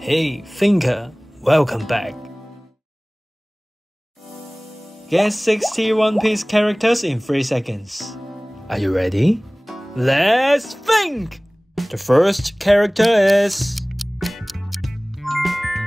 Hey, thinker, welcome back. Guess 60 One Piece characters in 3 seconds. Are you ready? Let's think! The first character is.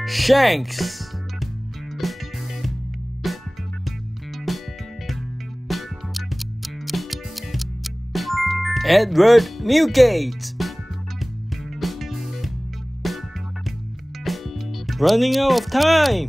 Shanks. Edward Newgate. Running out of time.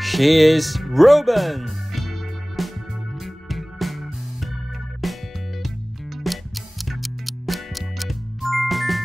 She is Robin.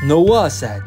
Noah said.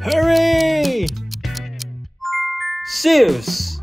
Hurry! Zeus.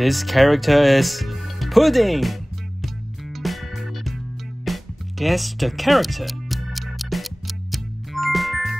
This character is Pudding. Guess the character.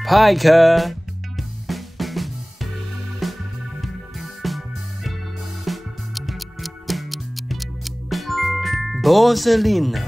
Piker. Borsalino.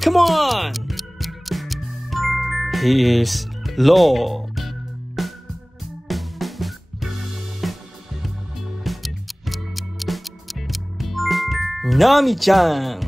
Come on! He is Law. Nami-chan.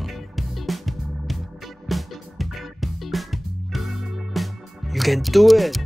You can do it.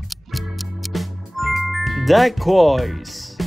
That voice!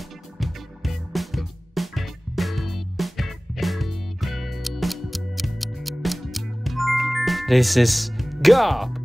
This is Garp.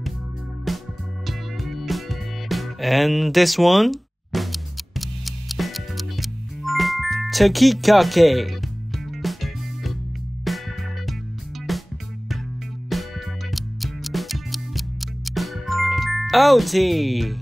And this one? Takikake. Outie.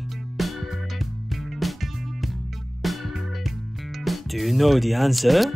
Do you know the answer?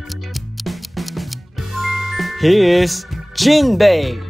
He is Jinbei.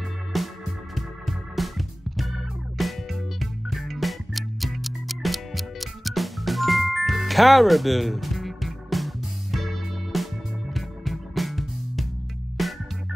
Caribou.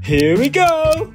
Here we go.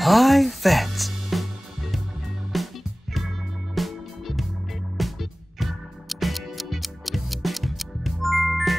High fat.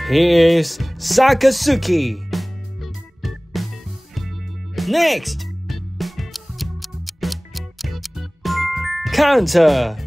Here is Sakazuki. Next. Counter.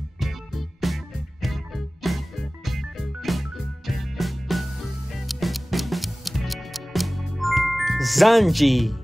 Sanji.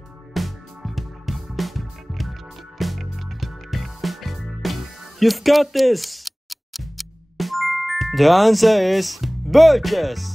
You've got this. The answer is Burgess.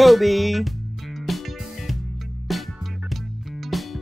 Koby.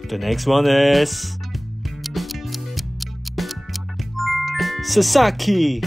The next one is Sasaki.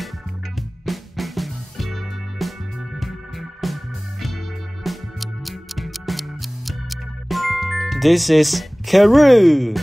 This is Karoo.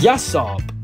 Yasopp.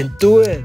Can do it.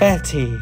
Betty.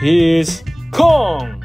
He's Kong.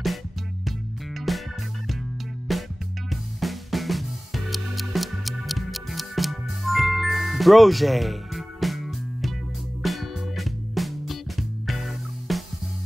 Brogy.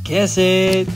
Guess it.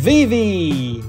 Vivi.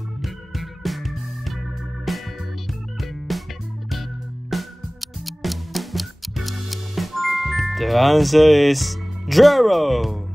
The answer is Jero.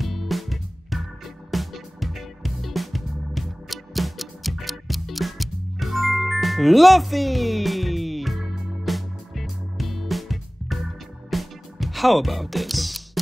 Luffy. How about this?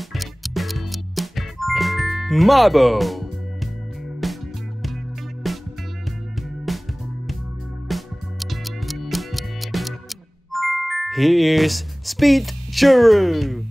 Marble. He is Speed Guru.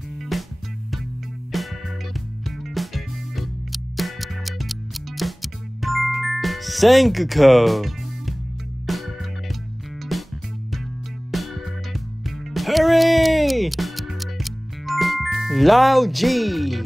Sengoku. Hurry! Lao G.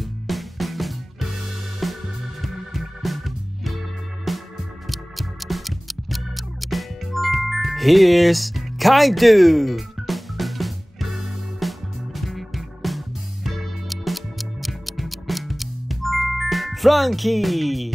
Here's Kaido. Franky.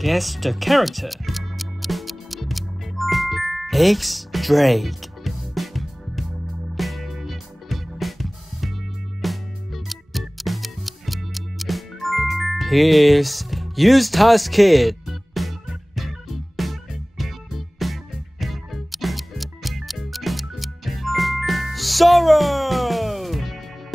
Guess the character. X Drake. Here's Eustass Kid.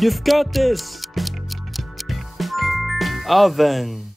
You've got this! Oven.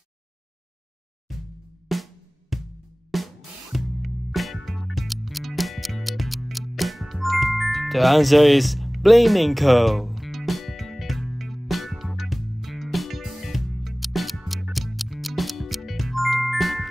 The answer is Blaming Co.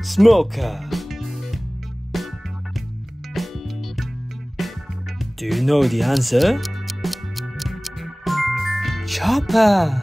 Smoker. Do you know the answer? Chopper.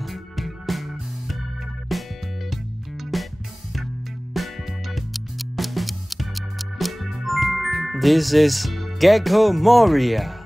This is Gecko Moria.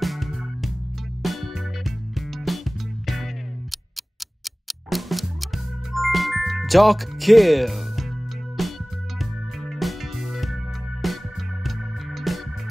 Dog Kill.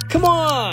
Come on!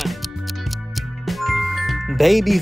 Baby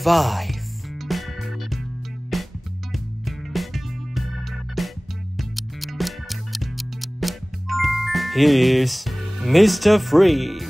Five. Here's Mr. Free.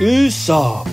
Usopp.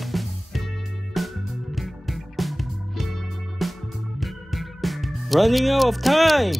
Running out of time.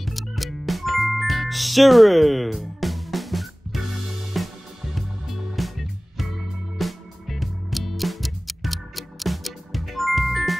Zero.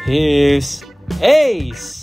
Here's Ace.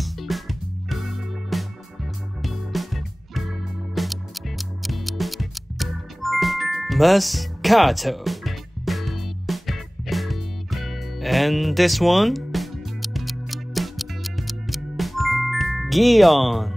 Moscato. And this one? Gion.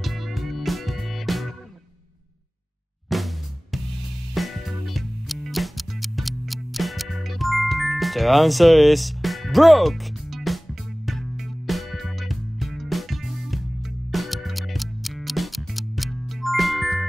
The answer is Brook.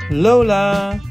Lola.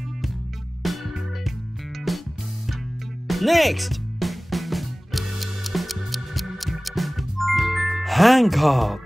Next. Hancock.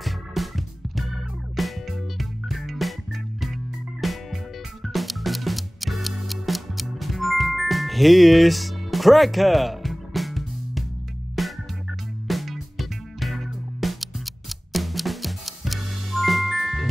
Here's Cracker.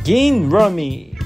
Gin Rummy.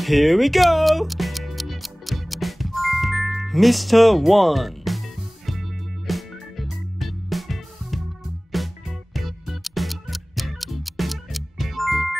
Here we go. Mr. One.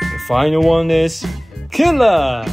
The final one is Killer.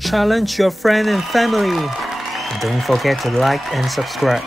Challenge your friend and family. Don't forget to like and subscribe.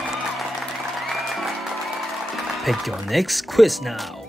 Pick your next quiz now.